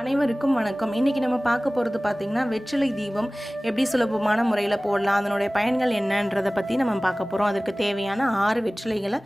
அனைவருக்கும் வணக்கம். இன்றைக்கி நம்ம பார்க்க போகிறது பார்த்திங்கன்னா வெற்றிலை தீபம் எப்படி சுலபமான முறையில் போடலாம் அதனுடைய பயன்கள் என்னன்றதை பற்றி நம்ம பார்க்க போகிறோம் அதற்கு தேவையான ஆறு வெற்றிலைகளை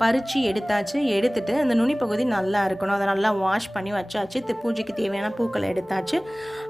பறித்து எடுத்தாச்சு. எடுத்துட்டு அந்த நுனி பகுதி நல்லா இருக்கணும். அதை நல்லா வாஷ் பண்ணி வச்சாச்சு. பூஜைக்கு தேவையான பூக்களை எடுத்தாச்சு.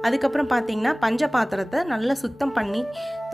அதுக்கப்புறம் பார்த்திங்கன்னா பஞ்ச பாத்திரத்தை நல்லா சுத்தம் பண்ணி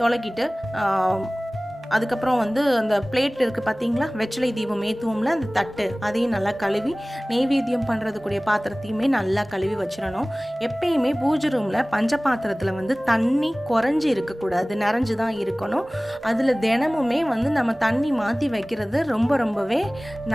தொலைக்கிட்டு அதுக்கப்புறம் வந்து அந்த பிளேட் இருக்குது பார்த்தீங்களா வெற்றிலை தீபம் ஏற்றுவோம்ல அந்த தட்டு அதையும் நல்லா கழுவி நெய்வேத்தியம் பண்ணுறதுக்குரிய பாத்திரத்தையுமே நல்லா கழுவி வச்சிடணும். எப்பயுமே பூஜை ரூமில் பஞ்ச பாத்திரத்தில் வந்து தண்ணி குறைஞ்சி இருக்கக்கூடாது நிறைஞ்சு தான் இருக்கணும். அதில் தினமுமே வந்து நம்ம தண்ணி மாற்றி வைக்கிறது ரொம்ப ரொம்பவே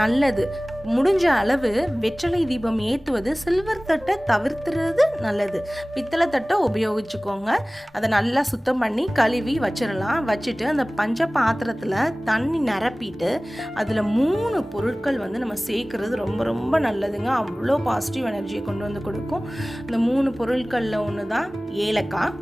நல்லது. முடிஞ்ச அளவு வெற்றிலை தீபம் ஏற்றுவது சில்வர் தட்டை தவிர்த்துறது நல்லது. பித்தளை தட்டை உபயோகிச்சுக்கோங்க. அதை நல்லா சுத்தம் பண்ணி கழுவி வச்சிடலாம். வச்சுட்டு அந்த பஞ்ச பாத்திரத்தில் தண்ணி நிரப்பிட்டு அதில் மூணு பொருட்கள் வந்து நம்ம சேர்க்கறது ரொம்ப ரொம்ப நல்லதுங்க. அவ்வளோ பாசிட்டிவ் எனர்ஜியை கொண்டு வந்து கொடுக்கும். இந்த மூணு பொருட்களில் ஒன்று தான் ஏலக்காய்.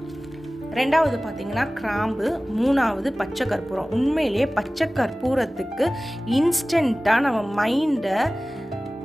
ரெண்டாவது பார்த்தீங்கன்னா கிராம்பு மூணாவது பச்சை கற்பூரம். உண்மையிலேயே பச்சை கற்பூரத்துக்கு இன்ஸ்டண்ட்டாக நம்ம மைண்டை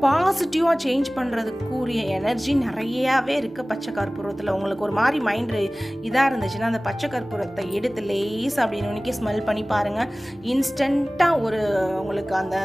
பாசிட்டிவாக சேஞ்ச் பண்ணுறதுக்குரிய எனர்ஜி நிறையாவே இருக்குது பச்சை கற்பூரத்தில். உங்களுக்கு ஒரு மாதிரி மைண்டு இதாக இருந்துச்சுன்னா அந்த பச்சை கற்பூரத்தை எடுத்து லேஸ் அப்படின்னு உனக்கே ஸ்மெல் பண்ணி பாருங்கள் இன்ஸ்டண்ட்டாக ஒரு உங்களுக்கு அந்த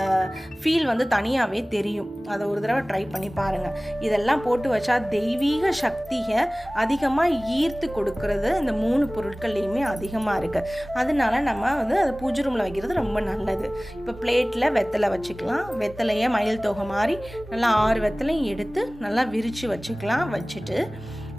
ஃபீல் வந்து தனியாகவே தெரியும். அதை ஒரு தடவை ட்ரை பண்ணி பாருங்கள் இதெல்லாம் போட்டு வச்சா தெய்வீக சக்தியை அதிகமாக ஈர்த்து கொடுக்கறது இந்த மூணு பொருட்கள்லேயுமே அதிகமாக இருக்குது அதனால நம்ம வந்து அதை பூஜை ரூமில் வைக்கிறது ரொம்ப நல்லது. இப்போ பிளேட்டில் வெத்தலை வச்சுக்கலாம். வெத்தலையை மயில் தொகை மாதிரி நல்லா ஆறு வெத்தலையும் எடுத்து நல்லா விரித்து வச்சுக்கலாம். வச்சுட்டு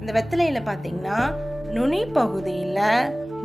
இந்த வெத்தலையில் பார்த்தீங்கன்னா நுனி பகுதியில்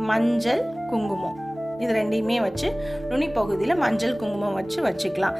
மஞ்சள் குங்குமம். இது ரெண்டையுமே வச்சு நுனி பகுதியில் மஞ்சள் குங்குமம் வச்சு வச்சுக்கலாம்.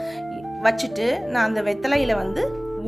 வச்சுட்டு நான் அந்த வெத்தலையில் வந்து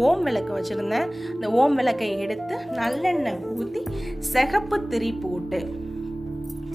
ஓம் விளக்கு வச்சுருந்தேன். அந்த ஓம் விளக்கை எடுத்து நல்லெண்ணெய் ஊற்றி சிகப்பு திரி போட்டு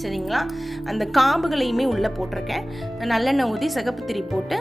சரிங்களா? அந்த காம்புகளையுமே உள்ளே போட்டிருக்கேன். நல்லெண்ணெய் ஊற்றி சிகப்பு திரி போட்டு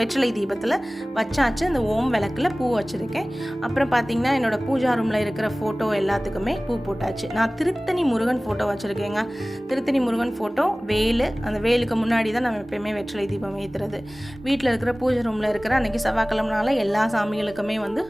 வெற்றிலை தீபத்தில் வச்சாச்சு. அந்த ஓம் விளக்கில் பூ வச்சுருக்கேன். அப்புறம் பார்த்தீங்கன்னா என்னோடய பூஜா ரூமில் இருக்கிற ஃபோட்டோ எல்லாத்துக்குமே பூ போட்டாச்சு. நான் திருத்தணி முருகன் ஃபோட்டோ வச்சுருக்கேங்க. திருத்தணி முருகன் ஃபோட்டோ வேலு. அந்த வேலுக்கு முன்னாடி தான் நம்ம எப்பயுமே வெற்றிலை தீபம் ஏற்றுறது வீட்டில் இருக்கிற பூஜை ரூமில் இருக்கிற அன்றைக்கி செவ்வாய்க்கிழமனால எல்லா சாமிகளுக்குமே வந்து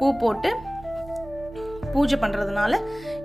பூ போட்டு பூஜை பண்ணுறதுனால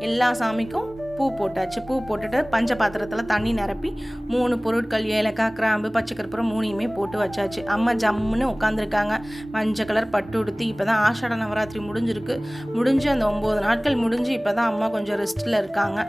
எல்லா சாமிக்கும் பூ போட்டாச்சு. பூ போட்டுட்டு பஞ்ச பாத்திரத்தில் தண்ணி நிரப்பி மூணு பொருட்கள் ஏலக்காய் கிராம்பு பச்சை கற்பூரம் மூணையுமே போட்டு வச்சாச்சு. அம்மா ஜம்முன்னு உட்காந்துருக்காங்க மஞ்சள் கலர் பட்டு உடுத்தி இப்போ தான் ஆஷாட நவராத்திரி முடிஞ்சிருக்கு. முடிஞ்சு அந்த ஒம்பது நாட்கள் முடிஞ்சு இப்போ தான் அம்மா கொஞ்சம் ரெஸ்ட்டில் இருக்காங்க.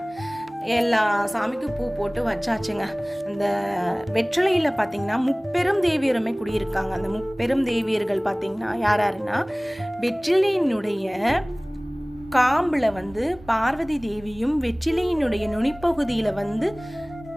எல்லா சாமிக்கும் பூ போட்டு வச்சாச்சுங்க. அந்த வெற்றிலையில் பார்த்தீங்கன்னா முப்பெரும் தேவியருமே குடியிருக்காங்க. அந்த முப்பெரும் தேவியர்கள் பார்த்தீங்கன்னா யார் யாருன்னா வெற்றிலையினுடைய காம்பில் வந்து பார்வதி தேவியும் வெற்றிலையினுடைய நுனிப்பகுதியில் வந்து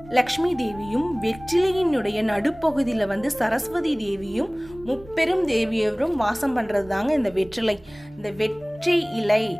லக்ஷ்மி தேவியும் வெற்றிலையினுடைய நடுப்பகுதியில் வந்து சரஸ்வதி தேவியும் முப்பெரும் தேவியரும் வாசம் பண்ணுறது தாங்க இந்த வெற்றிலை. இந்த வெற்றி இலை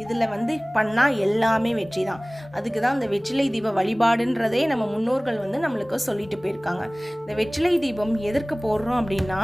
இதில் வந்து பண்ணால் எல்லாமே வெற்றி தான் அதுக்கு தான் இந்த வெற்றிலை தீப வழிபாடுன்றதே நம்ம முன்னோர்கள் வந்து நம்மளுக்கு சொல்லிட்டு போயிருக்காங்க. இந்த வெற்றிலை தீபம் எதற்கு போடுறோம் அப்படின்னா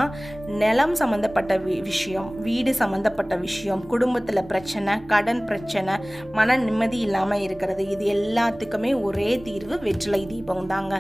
நிலம் சம்மந்தப்பட்ட வி- விஷயம் வீடு சம்மந்தப்பட்ட விஷயம் குடும்பத்தில் பிரச்சனை கடன் பிரச்சனை மன நிம்மதி இல்லாமல் இருக்கிறது இது எல்லாத்துக்குமே ஒரே தீர்வு வெற்றிலை தீபம் தாங்க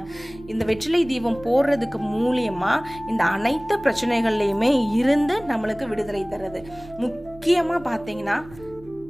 இந்த வெற்றிலை தீபம் போடுறதுக்கு மூலியமாக இந்த அனைத்து பிரச்சனைகள்லையுமே இருந்து நம்மளுக்கு விடுதலை தருது. முக்கியமாக பார்த்தீங்கன்னா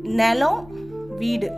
நிலம் வீடு.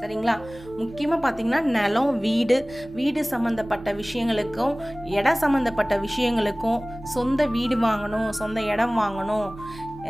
சரிங்களா? முக்கியமாக பார்த்தீங்கன்னா நிலம் வீடு வீடு சம்மந்தப்பட்ட விஷயங்களுக்கும் இடம் சம்மந்தப்பட்ட விஷயங்களுக்கும் சொந்த வீடு வாங்கணும் சொந்த இடம் வாங்கணும்.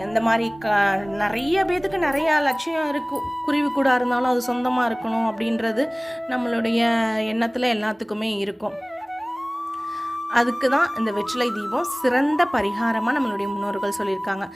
இந்த மாதிரி க நிறைய பேத்துக்கு நிறையா லட்சியம் இருக்கும் குருவி கூட இருந்தாலும் அது சொந்தமாக இருக்கணும் அப்படின்றது நம்மளுடைய எண்ணத்தில் எல்லாத்துக்குமே இருக்கும். அதுக்கு தான் இந்த வெற்றிலை தீபம் சிறந்த பரிகாரமாக நம்மளுடைய முன்னோர்கள் சொல்லியிருக்காங்க.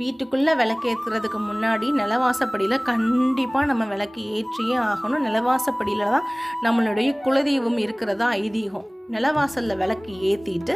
வீட்டுக்குள்ளே விளக்கு ஏற்றுறதுக்கு முன்னாடி நிலவாசப்படியில் கண்டிப்பாக நம்ம விளக்கு ஏற்றியே ஆகணும். நிலவாசப்படியில் தான் நம்மளுடைய குலதெய்வம் இருக்கிறதா ஐதீகம். நிலவாசலில் விளக்கு ஏற்றிட்டு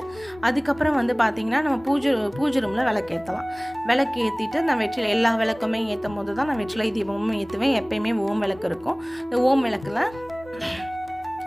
அதுக்கப்புறம் வந்து பார்த்திங்கன்னா நம்ம பூஜை பூஜை ரூமில் விளக்கு ஏற்றலாம் விளக்கு ஏற்றிட்டு நான் வெற்றிலை எல்லா விளக்குமே ஏற்றும் போது தான் நான் வெற்றிலை தீபமும் ஏற்றுவேன் எப்பயுமே ஓம் விளக்கு இருக்கும். இந்த ஓம் விளக்கில்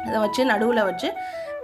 இதை வச்சு நடுவில் வச்சு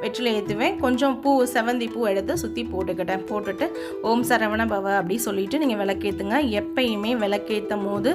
வெற்றிலை ஏற்றுவேன். கொஞ்சம் பூ செவந்தி பூ எடுத்து சுற்றி போட்டுக்கிட்டேன். போட்டுட்டு ஓம் சரவண பவ அப்படி சொல்லிட்டு நீங்கள் விளக்கேற்றுங்க எப்பயுமே விளக்கேற்றும் போது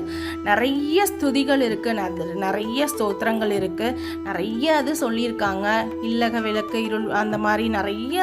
நிறைய ஸ்துதிகள் இருக்குது நிறைய ஸ்தோத்திரங்கள் இருக்குது நிறைய இது சொல்லியிருக்காங்க. இல்லக விளக்கு இருள் அந்த மாதிரி நிறைய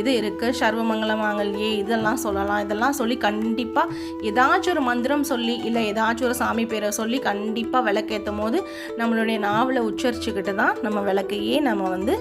இது இருக்குது சர்வமங்கல மாங்கல்யே இதெல்லாம் சொல்லலாம். இதெல்லாம் சொல்லி கண்டிப்பாக ஏதாச்சும் ஒரு மந்திரம் சொல்லி இல்லை ஏதாச்சும் ஒரு சாமி பேரை சொல்லி கண்டிப்பாக விளக்கேற்றும் போது நம்மளுடைய நாவலை உச்சரிச்சுக்கிட்டு தான் நம்ம விளக்கையே நம்ம வந்து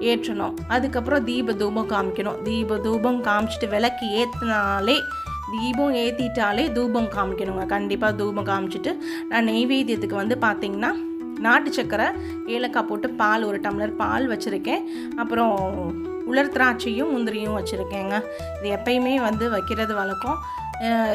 ஏற்றணும். அதுக்கப்புறம் தீப தூபம் காமிக்கணும். தீப தூபம் காமிச்சிட்டு விளக்கு ஏற்றினாலே தீபம் ஏற்றிட்டாலே தூபம் காமிக்கணுங்க. கண்டிப்பாக தூபம் காமிச்சிட்டு நான் நெய்வேத்தியத்துக்கு வந்து பார்த்திங்கன்னா நாட்டு சக்கரை ஏலக்காய் போட்டு பால் ஒரு டம்ளர் பால் வச்சுருக்கேன். அப்புறம் உலர் திராட்சையும் முந்திரியும் வச்சுருக்கேங்க. இது எப்பயுமே வந்து வைக்கிறது வழக்கம்.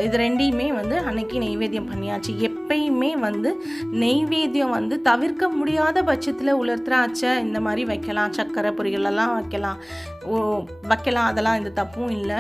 இது ரெண்டையுமே வந்து அன்னைக்கு நெய்வேத்தியம் பண்ணியாச்சு. எப்பயுமே வந்து நெய்வேத்தியம் வந்து தவிர்க்க முடியாத பட்சத்தில் உலர் திராட்சை இந்த மாதிரி வைக்கலாம். சர்க்கரை பொரியலெல்லாம் வைக்கலாம். ஓ வைக்கலாம். அதெல்லாம் எந்த தப்பும் இல்லை.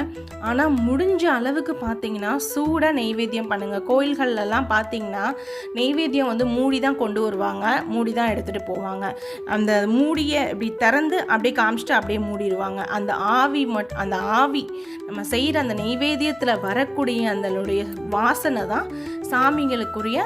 ஆனால் முடிஞ்ச அளவுக்கு பார்த்தீங்கன்னா சூடாக நெய்வேத்தியம் பண்ணுங்கள் கோயில்கள்லாம் பார்த்தீங்கன்னா நெய்வேத்தியம் வந்து மூடி தான் கொண்டு வருவாங்க. மூடி தான் எடுத்துகிட்டு போவாங்க. அந்த மூடியை இப்படி திறந்து அப்படியே காமிச்சிட்டு அப்படியே மூடிடுவாங்க. அந்த ஆவி மட் அந்த ஆவி நம்ம செய்கிற அந்த நெய்வேத்தியத்தில் வரக்கூடிய அதனுடைய வாசனை தான் சாமிங்களுக்குரிய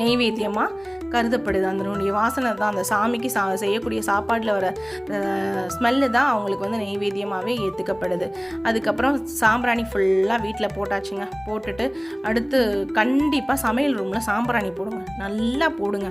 நெய்வேத்தியமாக கருதப்படுது. அதனுடைய வாசனை தான் அந்த சாமிக்கு சா செய்யக்கூடிய சாப்பாட்டில் வர ஸ்மெல்லு தான் அவங்களுக்கு வந்து நெய்வேத்தியமாகவே ஏற்றுக்கப்படுது அதுக்கப்புறம் சாம்பிராணி ஃபுல்லாக வீட்டில் போட்டாச்சுங்க. போட்டுட்டு அடுத்து கண்டிப்பாக சமையல் ரூமில் சாம்பிராணி போடுங்க. நல்லா போடுங்க.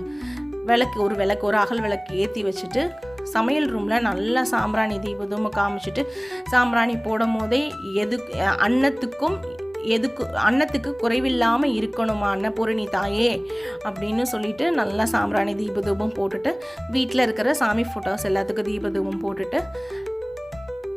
விளக்கு ஒரு விளக்கு ஒரு அகல் விளக்கு ஏற்றி வச்சுட்டு சமையல் ரூமில் நல்லா சாம்பிராணி தீபதும் காமிச்சிட்டு சாம்பிராணி போடும் போதே எது அன்னத்துக்கும் எதுக்கு அன்னத்துக்கு குறைவில்லாமல் இருக்கணுமா? பூரணி தாயே அப்படின்னு சொல்லிட்டு நல்லா சாம்பிராணி தீபதூபம் போட்டுட்டு வீட்டில் இருக்கிற சாமி ஃபோட்டோஸ் எல்லாத்துக்கும் தீபதூபம் போட்டுட்டு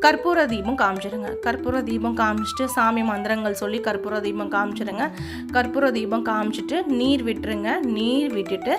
கற்பூர தீபம் காமிச்சிருங்க கற்பூர தீபம் காமிச்சிட்டு சாமி மந்திரங்கள் சொல்லி கற்பூர தீபம் காமிச்சிருங்க கற்பூர தீபம் காமிச்சிட்டு நீர் விட்டுருங்க. நீர் விட்டுட்டு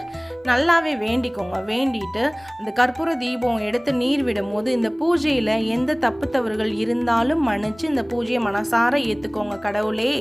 நல்லாவே வேண்டிக்கோங்க. வேண்டிட்டு அந்த கற்பூர தீபம் எடுத்து நீர் விடும்போது இந்த பூஜையில் எந்த தப்பு தவறுகள் இருந்தாலும் மன்னிச்சு இந்த பூஜையை மனசார ஏற்றுக்கோங்க கடவுளே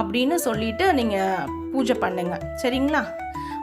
அப்படின்னு சொல்லிட்டு நீங்கள் பூஜை பண்ணுங்க. சரிங்களா?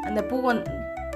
அந்த பூவை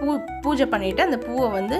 பூ பூஜை பண்ணிவிட்டு அந்த பூவை வந்து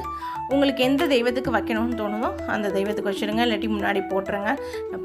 உங்களுக்கு எந்த தெய்வத்துக்கு வைக்கணும்னு தோணுதோ அந்த தெய்வத்துக்கு வச்சுருங்க. இல்லாட்டி முன்னாடி போட்டுருங்க.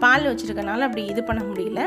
பால் வச்சுருக்கனால அப்படி இது பண்ண முடியல.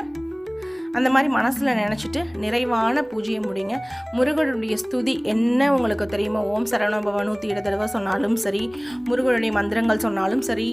அந்த மாதிரி மனசில் நினச்சிட்டு நிறைவான பூஜையை முடிங்க. முருகனுடைய ஸ்துதி என்ன உங்களுக்கு தெரியுமோ? ஓம் சரவணபவ நூற்றி இட தடவை சொன்னாலும் சரி முருகனுடைய மந்திரங்கள் சொன்னாலும் சரி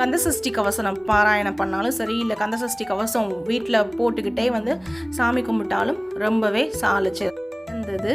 கந்தசஷ்டி கவசம் பாராயணம் பண்ணாலும் சரி இல்லை கந்தசஷ்டி கவசம் வீட்டில் போட்டுக்கிட்டே வந்து சாமி கும்பிட்டாலும் ரொம்பவே சாலிச்சு இருந்தது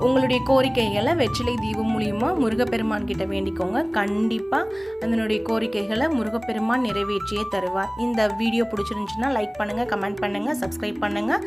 உங்களுடைய கோரிக்கைகளை வெற்றிலை தீபம் மூலியமாக முருகப்பெருமான் கிட்ட வேண்டிக்கோங்க. கண்டிப்பாக அதனுடைய கோரிக்கைகளை முருகப்பெருமான் நிறைவேற்றியே தருவார். இந்த வீடியோ பிடிச்சிருந்துச்சுன்னா லைக் பண்ணுங்கள் கமெண்ட் பண்ணுங்கள் சப்ஸ்கிரைப் பண்ணுங்கள்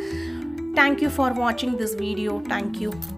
தேங்க்யூ ஃபார் வாட்சிங் திஸ் வீடியோ தேங்க்யூ